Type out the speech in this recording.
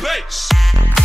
bass.